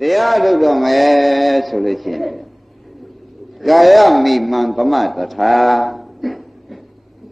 တရားထုတ်တော့မယ်ဆိုလို့ရှိရင်ကာယမိမံသမတထာ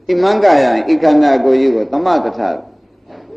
ဣမံကာယံဣခန္ဓာကိုယ်ကြီးကိုသမတထာ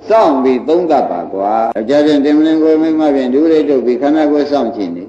စောင့်ပြီးသုံးသပ်ပါကွာကြကြတင်မလင်ကိုမိမဖြင့်ဒုရိထုတ်ပြီးခန္ဓာကိုယ်စောင့်ကြည့်နေ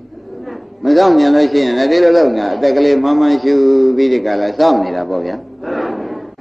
မစောင့်မြန်လို့ရှိရင်လည်းဒီလိုလုပ်နေတာအသက်ကလေးမမှန်ရှူပြီးဒီကလာစောင့်နေတာပေါ့ဗျာ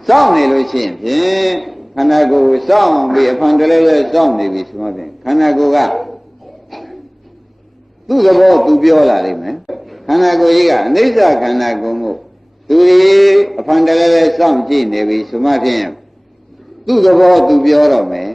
စောင့်နေလို့ရှိရင်ဖြင့်ခန္ဓာကိုယ်စောင့်ပြီးအဖန်တလဲလဲစောင့်နေပြီဆိုမှဖြင့်ခန္ဓာကိုယ်က သူ့သဘောသူပြောလာလိမ့်မယ်ခန္ဓာကိုယ်ကြီးကအနိစ္စခန္ဓာကိုယ်မှုသူဒီအဖန်တလဲလဲစောင့်ကြည့်နေပြီဆိုမှဖြင့်သူ့သဘောသူပြောတော့မယ်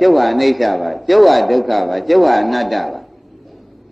ကျုပ်ဟာအနိစ္စပါကျုပ်ဟာဒုက္ခပါကျုပ်ဟာအနတ္တပါ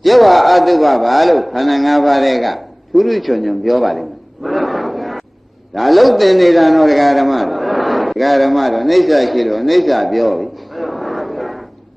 ကျုပ်ဟာအတုပပါလို့ခန္ဓာ၅ပါးတွေကထူးထူးချွန်ချွန်ပြောပါလိမ့်မယ်ဒါလုံးတင်နေတာတော့ဒကာဓမ္မတို့ဒကာဓမ္မတို့အနိစ္စရှိလို့အနိစ္စပြောပြီ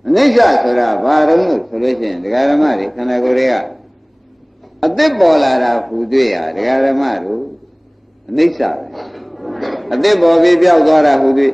အနိစ္စဆိုတာဘာတော့လို့ဆိုလို့ရှိရင်ဒကာဓမ္မတွေခန္ဓာကိုယ်တွေကအသစ်ပေါ်လာတာဟူတွေ့ရဒကာဓမ္မတို့အနိစ္စပဲအသစ်ပေါ်ပြီးပြောက်သွားတာဟူတွေ့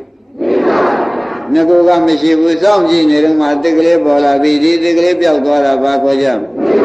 ငကိုကမရှိဘူးစောင့်ကြည့်နေတော့မှအသစ်ကလေးပေါ်လာပြီးဒီအသစ်ကလေးပြောက်သွားတာဘာခေါ်ကြမလဲ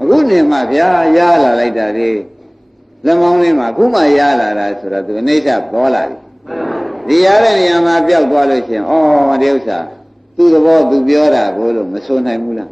အခုနေမှဗျာရလာလိုက်တာဒီလက်မောင်းလေးမှာအခုမှရလာတာဆိုတော့သူအိဋ္ဌပေါ်လာပြီဒီရတဲ့နေရာမှာပြောက်သွားလို့ရှိရင်ဩဒီဥစ္စာ သူ့သဘောသူပြောတာကိုလို့မဆိုနိုင်ဘူးလား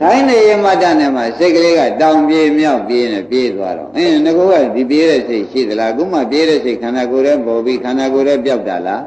တိုင်းနေရမတ္တနဲ့မှစိတ်ကလေးကတောင်ပြေးမြောက်ပြေးနေပြေးသွားတော့အင်းငကောကဒီပြေးတဲ့စိတ်ရှိသလားအခုမှပြေးတဲ့စိတ်ခန္ဓာကိုယ်ရဲ့ပေါ်ပြီးခန္ဓာကိုယ်ရဲ့ပြောက်တာလား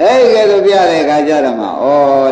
အဲ့ဒီကဲလို့ပြတဲ့အခါကျတော့မှဩ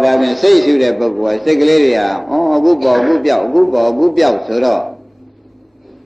ဒါဖြင့်စိတ်ရှုတဲ့ပုဂ္ဂိုလ်ကစိတ်ကလေးတွေကဩအခုပေါ်အခုပြောက်အခုပေါ်အခုပြောက်ဆိုတော့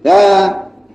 ဒါ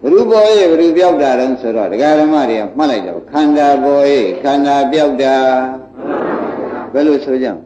ဘ누구ပေါ်ရဲ့ဘ누구ပြောက်တာတုံးဆိုတော့ဒကာဓမ္မတွေကမှတ်လိုက်တော့ခန္ဓာပေါ်ရဲ့ခန္ဓာပြောက်တာဘယ်လိုဆိုကြမ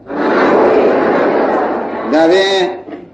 လဲဒါဖြင့်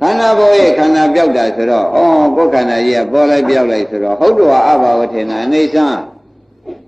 ခန္ဓာပေါ်ရဲ့ခန္ဓာပြောက်တာဆိုတော့ဩကိုယ်ခန္ဓာကြီးကပေါ်လိုက်ပြောက်လိုက်ဆိုတော့ဟုတ်တော်အဘာဝထေနာအနေဆန်း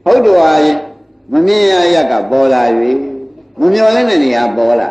ဟုတ်တော်မမြင်ရရက်ကပေါ်လာပြီမမျော်လင့်တဲ့နေရာပေါ်လာ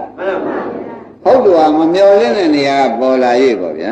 ဟုတ်တော်မမျော်လင့်တဲ့နေရာပေါ်လာ၍ပေါ့ဗျာ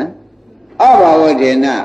အဘာဝထေနာ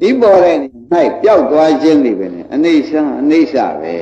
ဒီပေါ်တဲ့၌ ပျောက်သွားခြင်းတွေပဲနဲ့အနေဆန်းအနေဆပဲ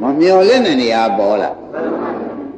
မမျော်လင့်တဲ့နေရာပေါ်လာ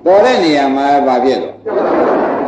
ပေါ်တဲ့နေရာမှာဘာဖြစ်လဲ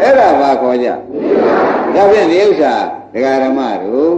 အဲ့ဒါဘာခေါ်ကြဒါဖြင့်ဒီဥစ္စာဒကာဓမ္မတို့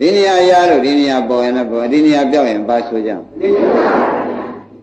ဒီနေရာရလို့ဒီနေရာပေါ်ရင်လည်းပေါ်ဒီနေရာပြောက်ရင်ဘာဆိုကြ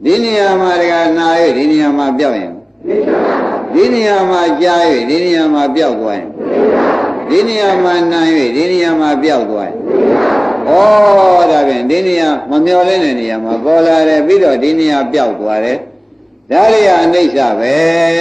ဒီနေရာမှာဒကာနာ၍ဒီနေရာမှာပြောက်ရင်ဒီနေရာမှာကြား၍ဒီနေရာမှာပြောက်သွားရင်ဒီနေရာမှာနာ၍ဒီနေရာမှာပြောက်သွားရင် ဩဒါဖြင့်ဒီနေရာမမျော်လင့်တဲ့နေရာမှာပေါ်လာတယ်ပြီးတော့ဒီနေရာပြောက်သွားတယ်ဒါရီကအနိစ္စပဲ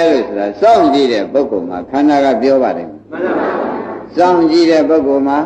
လို့ဆိုတာစောင့်ကြည့်တဲ့ပုဂ္ဂိုလ်မှာခန္ဓာကပြောပါတယ်မှန်ပါပါစောင့်ကြည့်တဲ့ပုဂ္ဂိုလ်မှာ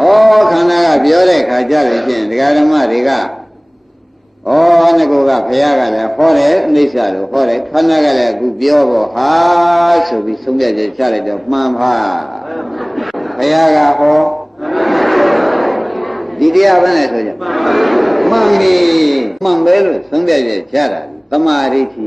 ဩခန္ဓာကပြောတဲ့ခါကြလို့ရှိရင်ဒကာဓမ္မတွေကဩငကောကဘုရားကလည်းဟောတယ်အနိစ္စလို့ဟောတယ်ခန္ဓာကလည်းအခုပြောဖို့ဟာဆိုပြီးဆုံးဖြတ်ချက်ချလိုက်တော့မှန်ပါဘုရားကဟော ဒီတရားပဲနဲ့ဆိုကြမှန်ပြီမှန်ပဲလို့ဆုံးဖြတ်ချက်ချတာသမာဓိဋ္ဌိ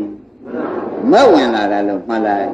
မဝင်လာတာလို့မှတ်လိုက်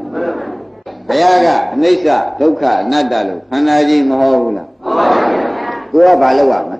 ဘုရားကအနိစ္စဒုက္ခအနတ္တလို့ခန္ဓာကြီးမဟုတ်ဘူးလားဟုတ်ပါဘူးကိုကဘာလုပ်ရမလဲ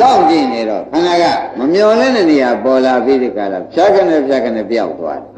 စောင့်ကြည့်နေတော့ခန္ဓာကမမျော်လင့်တဲ့နေရာပေါ်လာပြီးဒီကလာဖြားကနေဖြားကနေပြောက်သွားတယ်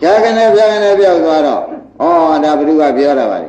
ဖြားကနေဖြားကနေပြောက်သွားတော့ဩဒါဘုရားပြောတာပါလေ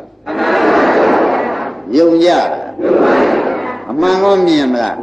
ယုံကြအ မှန်ကောမြင်မလား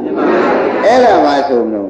အဲ့ဒါပါဆိုမလို့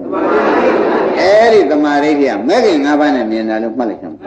အဲ့ဒီတမာရိဋ္ဌိကမဲ့ခင်၅ပါးနဲ့မြင်တာလို့မှတ်လိုက်ချင်ပါ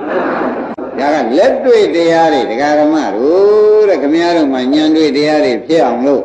ဒါကလက်တွေ့တရားတွေဒကာဓမ္မတို့တဲ့ခမည်းတော်မှာဉာဏ်တွေ့တရားတွေဖြစ်အောင်လို့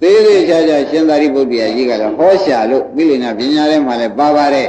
သေးသေးချာချာရှင်သာရိပုတ္တရာကြီးကတော့ဟောရှာလို့ပိလိနာပညာထဲမှာလည်းပါပါတယ်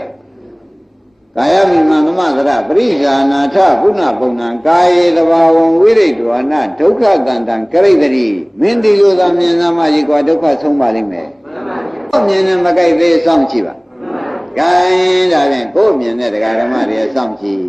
ကာယမိမံသမသရပရိဇာနာထကုဏပုံဏကာယေတဘာဝံဝိရိတ်ဒွါနဒုက္ခကန္တံကရိတ္တိမင်းဒီလိုသာမြင်သာမှရေကွာဒုက္ခဆုံးပါလိမ့်မယ်မှန်ပါဗျာမြင်နေမကြိုက်သေးစောင့်ကြည့်ပါမှန်ပါဗျာ gain ဒါဖြင့်ကိုယ်မြင်တဲ့တရားဓမ္မတွေစောင့်ကြည့်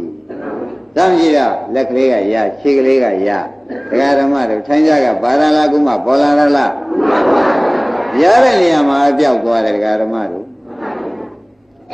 စောင့်ကြည့်တော့လက်ကလေးကရခြေကလေးကရတရားဓမ္မတွေထိုင်းကြကဘာသာလားကုမဘောလာလားရတဲ့နေရာမှာအပြောက်သွားတယ်တရားဓမ္မတွေ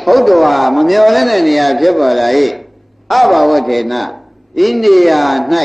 ဟုတ်တော်ဟာမမျော်လင့်တဲ့နေရာဖြစ်ပေါ်လာ၏အဘဝထေနဤနေရာ၌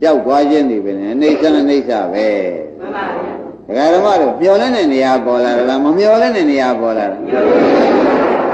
ပြောက်သွားခြင်းဒီပဲနဲ့အိဋ္ဌအိဋ္ဌပဲဒကာဓမ္မတို့မျော်လင့်တဲ့နေရာပေါ်လာလားမမျော်လင့်တဲ့နေရာပေါ်လာလား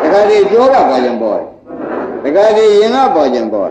ဒကာဒီပြောတာပေါ်ရင်ပေါ်တယ်တခါတည်းရင်ကပေါ်ခြင်းပေါ်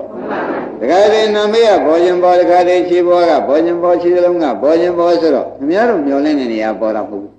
တခါတည်းနမေကပေါ်ခြင်းပေါ်တခါတည်းခြေပေါ်ကပေါ်ခြင်းပေါ်ခြေစလုံးကပေါ်ခြင်းပေါ်ဆိုတော့ခင်ဗျားတို့မျောလင်းတဲ့နေရာပေါ်တာမဟုတ်ဘူး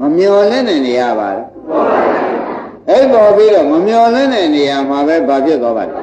မမျောလင်းတဲ့နေရာပါလား အဲ့ပေါ်ပြီးတော့မမျောလင်းတဲ့နေရာမှာပဲဘာဖြစ်သွားပါလဲ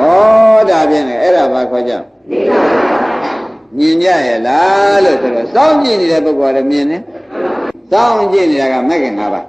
ဩဒါဖြင့်လေအဲ့ဒါဘာခေါ်ကြမြင်ကြရဲ့လားလို့ဆိုတော့စောင့်ကြည့်နေတဲ့ပုဂ္ဂိုလ်ကလည်းမြင်တယ်စောင့်ကြည့်နေတာကမဂ္ဂင်၅ပါး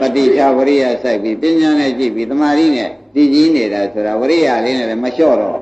ပฏิချဝရိယစိုက်ပြီးပညာနဲ့ကြည့်ပြီးတမာရီနဲ့တည်ကြည်နေတာဆိုတာဝရိယလေးနဲ့လည်းမလျှော့တော့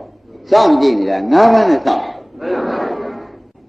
စောင့်ကြည့်နေတာ၅ပါးနဲ့စောင့်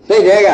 စိတ်တွေက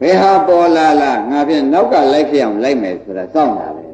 ဘယ်ဟာပေါ်လာလားငါဖြင့်နောက်ကလိုက်ဖြစ်အောင်လိုက်မယ်ဆိုတာစောင့်တာပဲ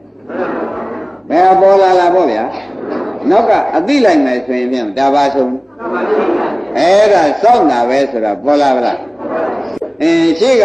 ဘယ်ဟာပေါ်လာလားပေါ့ဗျာနောက်ကအသိလိုက်မယ်ဆိုရင်ဖြင့်ဒါပါဆုံးအဲ့ဒါစောင့်တာပဲဆိုတာပေါ်လာပါလားအင်းရှိက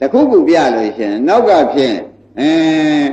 တခုခုပြလို့ရှင်နောက်ကဖြင့်အင်း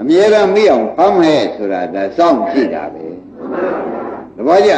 အမြဲတမ်းမိအောင်ဖမ်းမဲ့ဆိုတာဒါစောင့်ကြည့်တာပဲသဘောကျ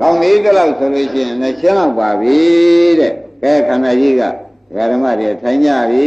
ကောင်းပြီတလို့ဆိုလို့ရှိရင်လည်းရှင်းတော့ပါပြီတဲ့ကဲခန္ဓာကြီးကဒကာဓမ္မတွေထိုင်ကြပြီ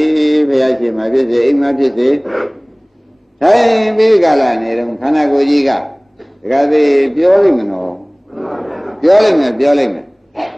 ဘုရားရှင်မှာဖြစ်စေအိမ်မှာဖြစ်စေ ထိုင်ပြီးကြလာနေတော့ခန္ဓာကိုယ်ကြီးကဒကာသေးပြောလိမ့်မနော်ပြောလိမ့်မယ်ပြောလိမ့်မယ်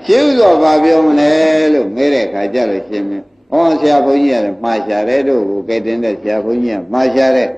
ရှင်းဥစွာဘာပြောမလဲလို့မဲတဲ့ခါကြလို့ရှင်းမယ်ဟောဆရာဘုန်းကြီးကလည်းမှားရှာတယ်တို့ကိုကဲတင်တဲ့ဆရာဘုန်းကြီးကမှားရှာတဲ့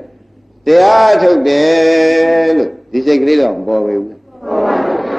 တရားထုတ်တယ်လို့ဒီစိတ်ကလေးတော့မပေါ်ဘူး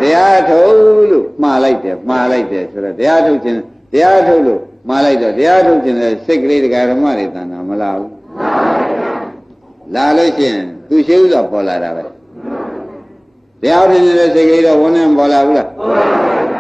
တရားထုတ်လို့မှားလိုက်တယ်မှားလိုက်တယ်ဆိုတော့တရားထုတ်ခြင်းတရားထုတ်လို့မှားလိုက်တော့တရားထုတ်ခြင်းတဲ့စိတ်ကလေးတရားဓမ္မတွေတဏ္ဍာမလာဘူး လာလို့ရှိရင်သူရှိဥစွာပေါ်လာတာပဲတရားထုတ်ခြင်းတဲ့စိတ်ကလေးတော့ဝန်းနေပေါ်လာဘူးလား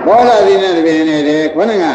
ပေါ်လာသည်နဲ့တပြင်းနဲ့တည်းခေါင်းက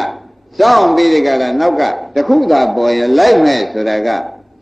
စောင့်ပြီးဒီကလာနောက်ကတခုသာပေါ်ရင်လိုက်မယ်ဆိုတာက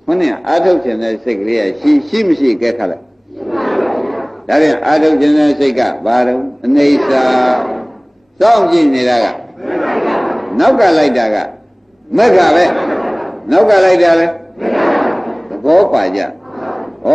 ခொနဲ့အာထုတ်ခြင်းတဲ့စိတ်ကလေးကရှိရှိမရှိကဲခတ်လိုက်ဒါပြန်အာထုတ်ခြင်းတဲ့စိတ်ကဘာတော့အနေစာစောင့်ကြည့်နေတာကနောက်ကလိုက်တာကမက်ကပဲနောက်ကလိုက်တာလဲသဘောပါကြ ဩ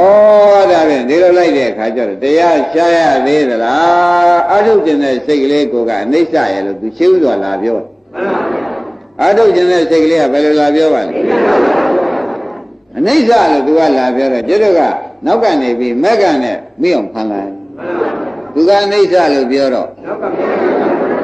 ဒါပြန်ဒီလိုလိုက်တဲ့အခါကျတော့တရားရှားရသေးသလားအာထုတ်ခြင်းတဲ့စိတ်ကလေးကိုကအိဋ္ဌရဲ့လို့သူရှင်းဥစွာလာပြောတယ်အာထုတ်ခြင်းတဲ့စိတ်ကလေးကဘယ်လိုလာပြောပါလဲအနိစ္စလို့သူကလာပြောတော့ကျွတ်ကနောက်ကနေပြီးမက်ကနဲ့မိအောင်ဖန်လိုက်သူကအနိစ္စလို့ပြောတော့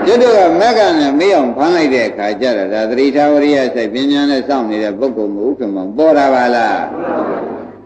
ကျွတ်ကမက်ကနဲ့မိအောင်ဖန်လိုက်တဲ့အခါကျတော့ဒါသတိထားဝရိယစိတ်ပညာနဲ့စောင့်နေတဲ့ပုဂ္ဂိုလ်မျိုးဥက္ကမပေါ်တာပါလား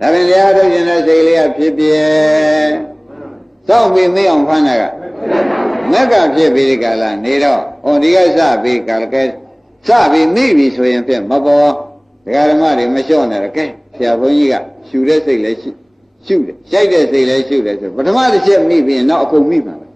ဒါပြင်တရားထုတ်ခြင်းတဲ့စိတ်လေးကဖြစ်ပြဲစောင့်ပြီးမိအောင်ဖန်တာကမက်ကဖြစ်ပြီးဒီကလာနေတော့ဟောဒီကစပြီးကာလကဲစပြီးမိပြီဆိုရင်ဖြင့်မပေါ်ဒကာဓမ္မတွေမလျှော့နဲ့ကဲဆရာဘုန်းကြီးကရှူတဲ့စိတ်လည်းရှိရှုတယ်ရှိုက်တဲ့စိတ်လည်းရှုတယ်ဆိုပထမတစ်ချက်မိပြီးရင်နောက်အကုန်မိပါမယ်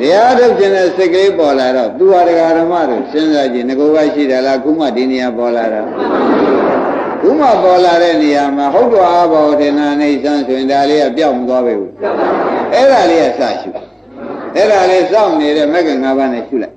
တရားထုတ်ခြင်းတဲ့စိတ်ကလေးပေါ်လာတော့သူဟာဒကာဓမ္မတွေစဉ်းစားကြည့်ငကိုကရှိတယ်လားခုမှဒီနေရာပေါ်လာတာ ခုမှပေါ်လာတဲ့နေရာမှာဟုတ်တော်အဘောဒေနာနေစမ်းဆိုရင်ဒါလေးကပျောက်မသွားပဲဘူးအဲ့ဒါလေးကစရှုအဲ့ဒါလေးစောင့်နေတဲ့မဂ္ဂင်၅ပါးနဲ့ရှုလိုက်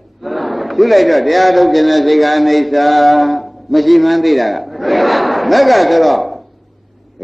ရှုလိုက်တော့တရားထုတ်ခြင်းတဲ့စိတ်ကအိဋ္ဌာမရှိမှန်းသိတာကမက္ကဆိုတော့ဒ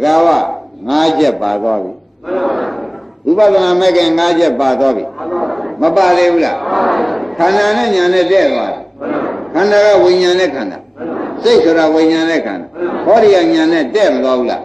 ကာဝ၅ချက်ပါသွားပြီဥပဒနာမက္က၅ချက်ပါသွားပြီမပါသေးဘူးလားခန္ဓာနဲ့ညာနဲ့တဲ့သွားတယ်ခန္ဓာကဝိညာဉ်နဲ့ခန္ဓာ စိတ်ဆိုတာဝိညာဉ်နဲ့ခန္ဓာဟောဒီကညာနဲ့တဲ့မသွားဘူးလား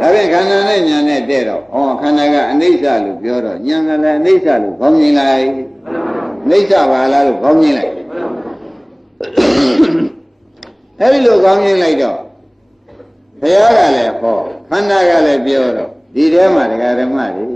ဒါဖြင့်ခန္ဓာနဲ့ညာနဲ့တဲ့တော့ဩခန္ဓာကအနိစ္စလို့ပြောတော့ညာကလည်းအနိစ္စလို့ခေါင်းငင်လိုက်အနိစ္စပါလားလို့ခေါင်းငင်လိုက်အဲဒီလိုခေါင်းငင်လိုက်တော့ဘုရားကလည်းဟောခန္ဓာကလည်းပြောတော့ဒီထဲမှာတရားဓမ္မတွေ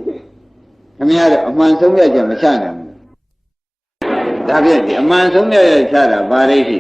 ခမရတော့အမှန်ဆုံးရချက်မချနိုင်ဘူးဒါဖြင့်ဒီအမှန်ဆုံးရချက်ချတာဘာရိရှိ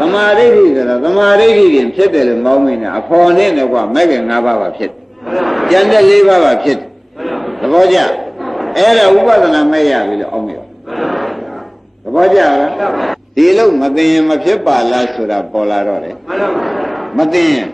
သမာဓိဋ္ဌိဆိုတော့သမာဓိဋ္ဌိပြင်ဖြစ်တယ်လို့မောင်းမိနေအဖော်နဲ့တော့ကမဲ့က၅ပါးပါဖြစ်တယ်ကျန်တဲ့၄ပါးပါဖြစ်တယ်သဘောကျအဲ့ဒါဥပဒနာမဲ့ရပြီလို့အောင်းမိရောသဘောကျလားဒီလို့မသိရင်မဖြစ်ပါလားဆိုတာပေါ်လာတော့တယ်မသိရင်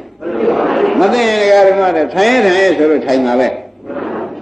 မသိရင်ဒကာဓမ္မတွေထိုင်ရထိုင်ရဆိုလို့ထိုင်မှာပဲ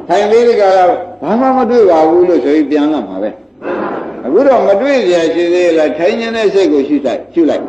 ထိုင်လေးဒကာတော့ဘာမှမတွေ့ပါဘူးလို့ဆိုပြီးပြန်လာမှာပဲ အခုတော့မတွေ့ကြရှိသေးလားထိုင်နေတဲ့စိတ်ကိုရှုလိုက်ရှုလိုက်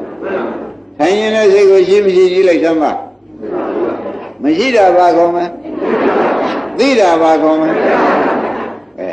ထိုင်နေတဲ့စိတ်ကိုရှိမရှိကြည့်လိုက်သမ်းပါမရှိတာဘာခေါ်မလဲသိတာဘာခေါ်မလဲအဲ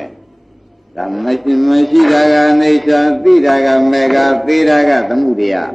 ဒါမရှိမရှိတာကနေသာသိတာကမေကသိတာကသမှုတရား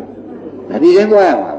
ဒါဒီတိုင်းသွားရမှာ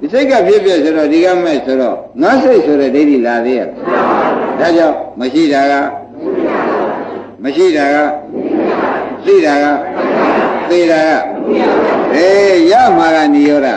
ဒီစိတ်ကဖြစ်ဖြစ်ဆိုတော့ဒီကမဲ့ဆိုတော့ငါစိတ်ဆိုတဲ့ဒိဋ္ဌိလာသေးရဲ့ဒဒါကြောင့်မရှိတာကမရှိတာက သိတာကသိတာကအေးရမှာကနိရောဓ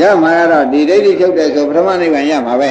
ရမှာကတော့ဒီဒိဋ္ဌိချုပ်တယ်ဆိုပထမနိဗ္ဗာန်ရမှာပဲ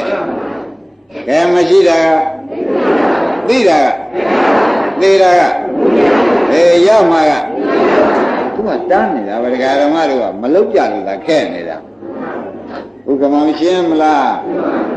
ကဲမရှိတာကသိတာကသိတာကအေးရမှာကသူကတန်းနေတာဗေဒကာဓမ္မတို့ကမလုတ်ကြလို့လားခဲ့နေတာဥက္ကမရှင်းမလား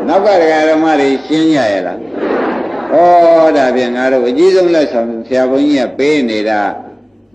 နောက်ကဒကာဓမ္မတွေရှင်းကြရဲ့လား ဩဒါဖြင့်ငါတို့အကြီးဆုံးလက်ဆောင်ဆရာဘုန်းကြီးကပေးနေတာ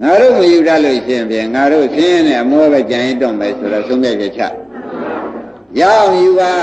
ငါတို့မယူတတ်လို့ရှင်းဖြင့်ငါတို့ရှင်းနေအမောပဲကြံရင်တော့မယ်ဆိုတော့သုံးပြချက်ချရအောင်ယူပါ